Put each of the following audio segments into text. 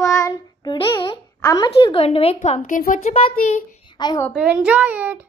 everyone. Today, Amati is going to make pumpkin for chapati. I hope you enjoy it.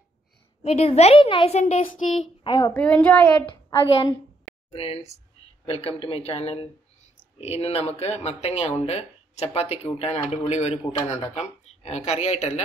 It is very nice and tasty. I hope you enjoy it. Again. Friends, welcome to my channel. ഇന്ന് നമുക്ക് മത്തങ്ങ കൊണ്ട് ചപ്പാത്തി കൂട്ടാൻ അടിപൊളി ഒരു കൂട്ടാൻ ഉണ്ടാക്കാം കറിയായിട്ടല്ല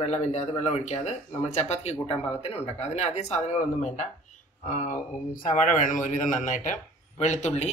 വെള്ളമില്ലാതെ വെള്ളം ഒഴിക്കാതെ നമ്മൾ ചപ്പാത്തിക്ക് കൂട്ടാൻ പാകത്തിന് ഉണ്ടാക്കാം അതിന് ആദ്യം സാധനങ്ങളൊന്നും വേണ്ട സവാഴ വേണം ഒരുവിധം നന്നായിട്ട് വെളുത്തുള്ളി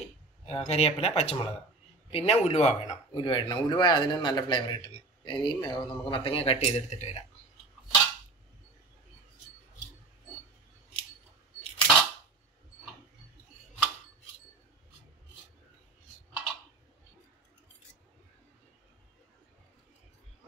കരിയേപ്പില പച്ചമുളക് പിന്നെ ഉലുവ വേണം. ഉലുവ ഇടണം. ഉലുവ അതിന് നല്ല ഫ്ലേവർ കിട്ടുന്നു. ഇനിയും നമുക്ക് മത്തങ്ങ കട്ട് ചെയ്തെടുത്തിട്ട് വരാം.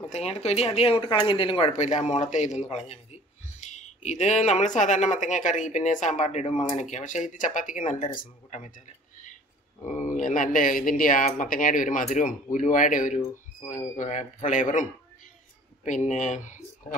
മത്തങ്ങയുടെ തൊലി അധികം അങ്ങോട്ട് കളഞ്ഞില്ലെങ്കിലും കുഴപ്പമില്ല. മുളത്തെ ഇതൊന്ന് കളഞ്ഞാൽ മതി. ഇത് നമ്മൾ സാധാരണ മത്തങ്ങ കറി പിന്നെ സാമ്പാറിന്റെ ഇടും അങ്ങനെയൊക്കെയാണ് പക്ഷേ ഇത് ചപ്പാത്തിക്ക് നല്ല രസം കൂട്ടാൻ ഉം, നല്ല ഇതിന്റെ ആ മത്തങ്ങയുടെ ഒരു മധുരവും ഉലുവയുടെ ഒരു ഫ്ലേവറും പിന്നെ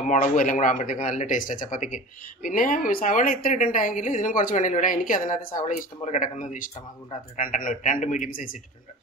മുളകും എല്ലാം കൂടെ ആകുമ്പോഴത്തേക്ക് നല്ല ടേസ്റ്റാണ് ചപ്പാത്തിക്ക്. പിന്നെ സവാള ഇത്ര ഇടണ്ടെങ്കിൽ ഇതിനും കുറച്ച് വേണമെങ്കിൽ ഇവിടെ എനിക്ക് അതിനകത്ത് സവാള ഇഷ്ടംപോലെ കിടക്കുന്നത് ഇഷ്ടം അതുകൊണ്ട് അത് രണ്ടെണ്ണം രണ്ട് മീഡിയം സൈസ് ഇട്ടിട്ടുണ്ട്.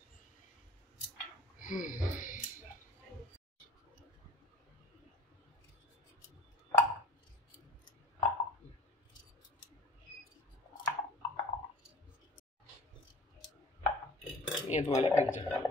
ഇതുപോലെ കഴിച്ചെടുക്കാം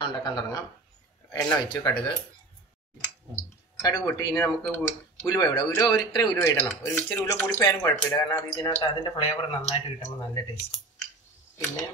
ഉണ്ടാക്കാൻ തുടങ്ങാം. എണ്ണ വെച്ചു കടുക്. കടുക് പൊട്ടി. ഇനി നമുക്ക് ഉലുവ ഇടാം. ഉലുവ ഒരു ഇത്ര ഉലുവ ഇടണം. ഒരു ഇച്ചിരി ഉലുവ കൂടിപ്പോയാലും കുഴപ്പമില്ല. കാരണം അത് ഇതിനകത്ത് അതിന്റെ ഫ്ലേവർ നന്നായിട്ട് കിട്ടുമ്പോൾ നല്ല ടേസ്റ്റ് പിന്നെ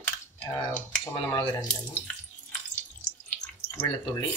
ചുമന്ന മുളക് രണ്ടെണ്ണം വെളുത്തുള്ളി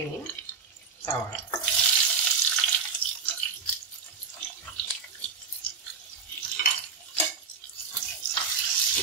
ഇനി സവാള.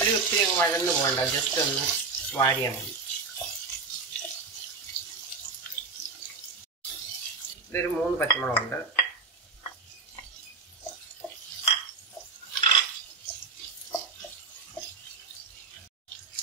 ഒരു ഒത്തിരി അങ്ങ് വഴന്ന് പോകണ്ട ജസ്റ്റ് ഒന്ന് വാടിയാൽ മതി. ഇതൊരു മൂന്ന് പച്ചമുളകുണ്ട്.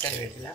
കറിവേപ്പില.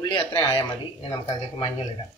ഉള്ളി അത്ര ആയാൽ മതി. ഇനി നമുക്ക് അതിലേക്ക് മഞ്ഞളിടാം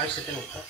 ആവശ്യത്തിന് ഉപ്പ്.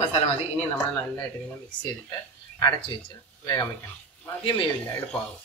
മസാല മതി. ഇനി നമ്മൾ നല്ലതായിട്ട് ഇങ്ങനെ മിക്സ് ചെയ്തിട്ട് അടച്ചു വെച്ച് വേഗം വയ്ക്കണം മതിയും വേവില്ല എളുപ്പമാകും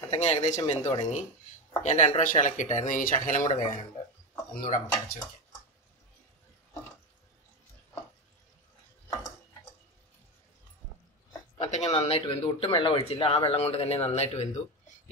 മത്തങ്ങ ഏകദേശം വെന്ത് തുടങ്ങി. ഞാൻ രണ്ട് പ്രാവശ്യം ഇളക്കിയിട്ടായിരുന്നു. ഇനി ശകലം കൂടെ വേകാനുണ്ട് ഒന്നുകൂടെ നമുക്ക് അടച്ചു വയ്ക്കാം മത്തങ്ങ നന്നായിട്ട് വെന്തു. ഒട്ടും വെള്ളം ഒഴിച്ചില്ല. ആ വെള്ളം കൊണ്ട് തന്നെ നന്നായിട്ട് വെന്തു.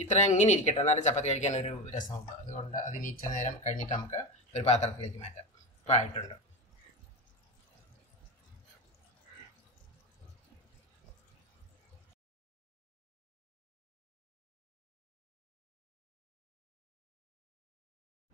ഇത്ര ഇങ്ങനെ ഇരിക്കട്ടെ. എന്നാലും ചപ്പാത്തി കഴിക്കാൻ ഒരു രസമുണ്ട്. അതുകൊണ്ട് അത് നീച്ച നേരം കഴിഞ്ഞിട്ട് നമുക്ക് ഒരു പാത്രത്തിലേക്ക് മാറ്റാം. ഇപ്പോൾ ആയിട്ടുണ്ട്.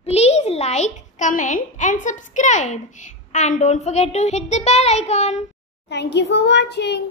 Please like, comment, and subscribe. And don't forget to hit the bell icon. Thank you for watching.